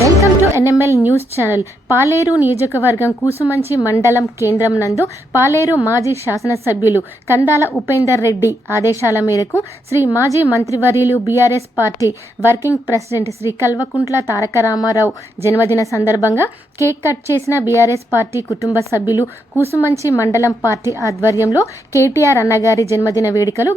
Welcome to NML news channel. Paleru నియోజకవర్గం కూసుమంచి మండలం కేంద్రం నందు పాలేరు మాజీ శాసనసభ్యులు కందాల ఉపేందర్ రెడ్డి ఆదేశాల మేరకు శ్రీ మాజీ మంత్రివర్యులు BRS party working president Shri Kalvakuntla Taraka Ramarao జన్మదిన సందర్భంగా కేక్ కట్ చేసిన బీఆర్ఎస్ పార్టీ కుటుంబ సభ్యులు కూసుమంచి మండలం పార్టీ ఆధ్వర్యంలో కేటీఆర్ అన్నగారి జన్మదిన వేడుకలు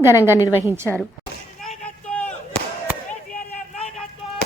ఘనంగా నిర్వహించారు నాయకత్వం కేటీఆర్ గారి నాయకత్వం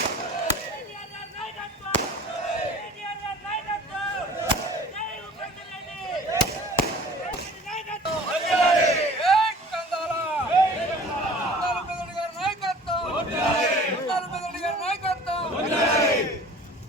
కేటీఆర్ గారి నాయకత్వం కేటీఆర్ గారి నాయకత్వం జై ఉపేందర్ రెడ్డి నాయకత్వం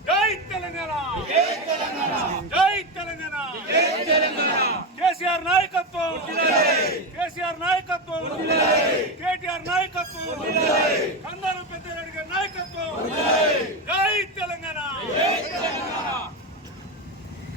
జై తెలంగాణ జై తెలంగాణ. కేసీఆర్ నాయకత్వం. కేసీఆర్ నాయకత్వం. కేటీఆర్ నాయకత్వం.